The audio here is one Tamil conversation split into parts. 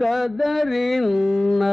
കതറിന്ന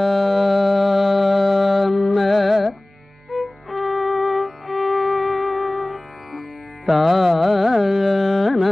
താന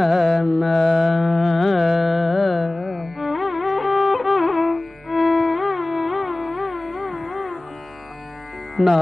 നാ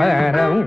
பரம்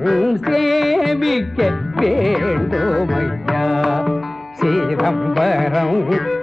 சேவிக்க வேண்டும் ஐயா சிதம்பரம்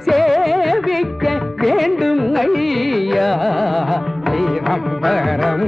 சேவிக்க வேண்டும் ஐயா சிதம்பரம்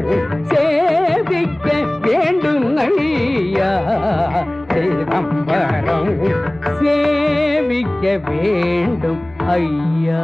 சேவிக்க வேண்டும் ஐயா சிதம்பரம் சேவிக்க வேண்டும் ஐயா.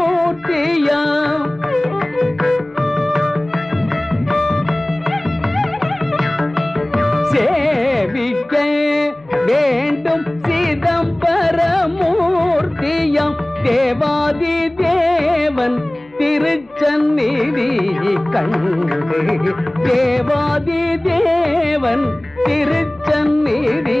கண்டு தேவாதி தேவன் திருச்சந்நிதி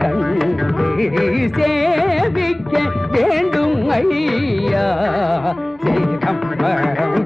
கண்டு சேவிக்க வேண்டும் ஐயா. சிதம்பரம்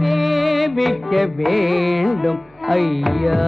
சேவிக்க வேண்டும் ஐயா.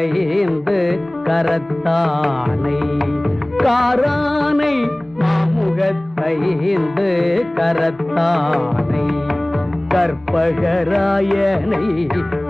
மாமுகத்தைந்து கரத்தானை காரானை மாமுகத்தைந்து கரத்தானை கற்பகராயனை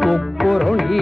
முப்புரொழியானை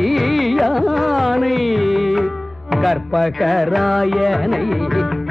கற்பகராயனை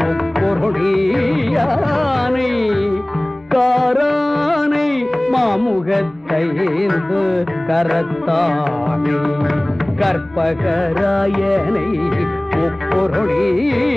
முப்புரொழியானை காரானை மாமுகத்தைந்து கரத்தானை. கற்பகராயனை முப்பொருளியானை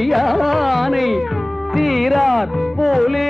சீரார் போலே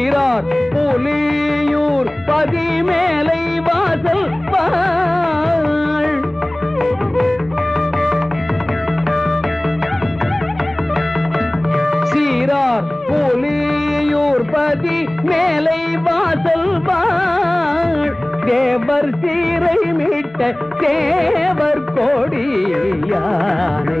மீட்ட தேவர் கொடியானை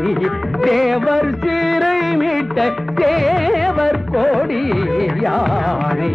தேவர் சிறை மீட்ட தேவர் கொடியானை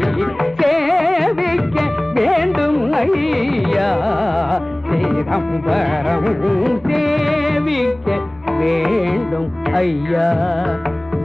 சேவிக்க வேண்டும் ஐயா. சிதம்பரம் சேவிக்க வேண்டும் ஐயா.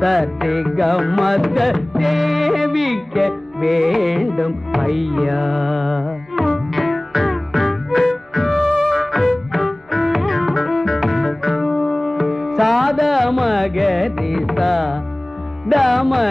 சத்திகமத சேவிக்க வேண்டும் ஐயா.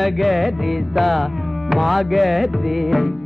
ಮಗರಿ ಸ ಮಗರಿ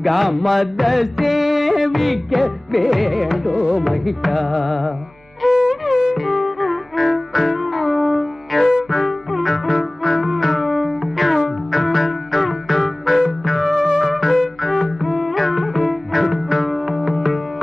ಗಮದ ಸೇವಿಕೆ ಬೇಡೋ ಮಹಿಷ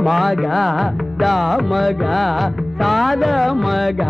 ಮಗ ಮಗ ಸಾದ ಮಗ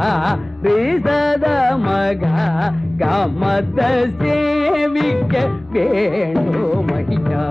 ರಿಸದ ಮಗ ಗಮದ వేణు మహిళా.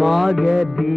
మగది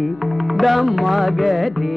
దమగది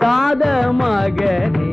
సాద మగది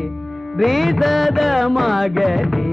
రేసద మగది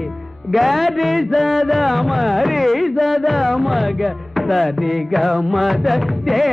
గరి సద మరి సద మగ సరి గమద దే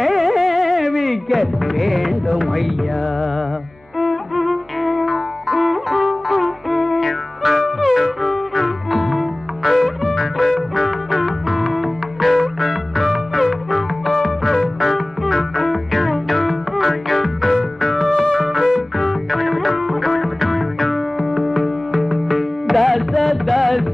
சேவிக்க வேண்டும் ஐயா.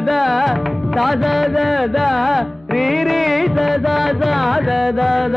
தத தச தத ரீ ரீ சத சாத தத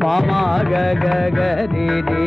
மம க க க ரி ரி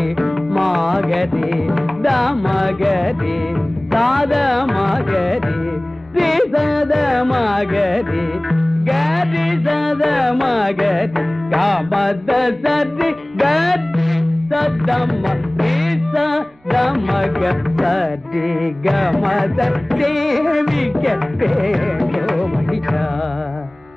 மாகதி தமகதி சாத மகதி ரி சத மகதி கரி சத மகதி காமத சதி கதி சதம ஈச தமக சதி கமத தேவிக்க सकते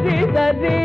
மதாரி சதி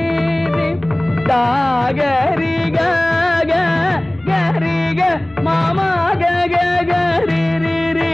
தாகரி கக கரி க கரி ரி ரி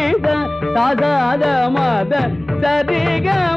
மத சரி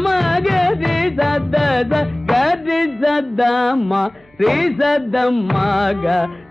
மகரி சத கரி சதமா ரி சதமாக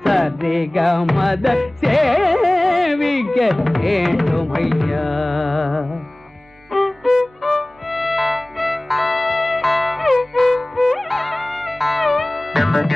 சரி க மத சேவிக்க வேண்டும்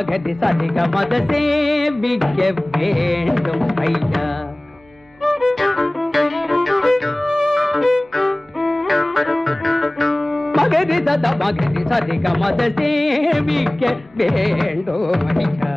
మగది సరిగ మదసే బిగ్గ వేండం అయ్యా మగది సద మగది సరిగ మదసే బిగ్గ వేండం అయ్యా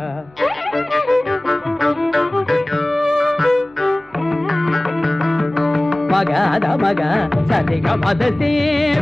మగాద మగ సరిగ మదసే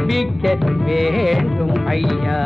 బిగ్గ వేండం అయ్యా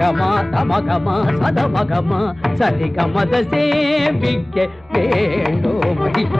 సగమ తమగమ సదమగమ సరిగమద సేవిగ్గే వేణో మహిళ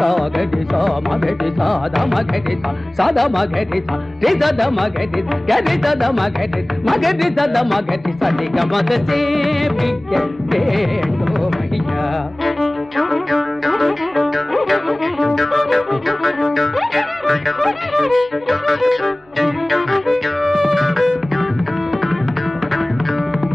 సాగటి సామగటి సాధమగటి సదమగటి రిసదమగటి గరిసదమగటి మగటి సదమగటి సరిగమద సేవిగ్గే వేణో మహిళ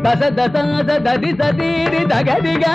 దశ దశాస దది సతీరి దగదిగ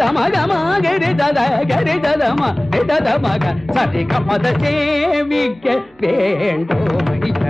దమ గమ గిరి దద గరి దమ రి దమ గ సతి గమ దేవికే వేణోమయ్య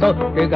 సో గ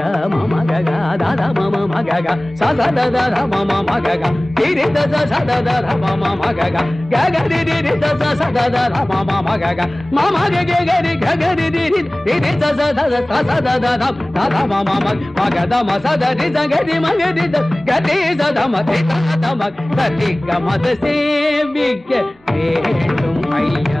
అయ్యా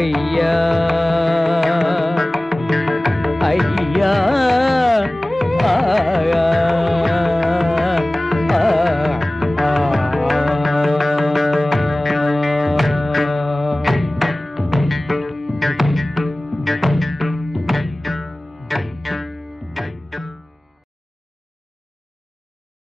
ஐயா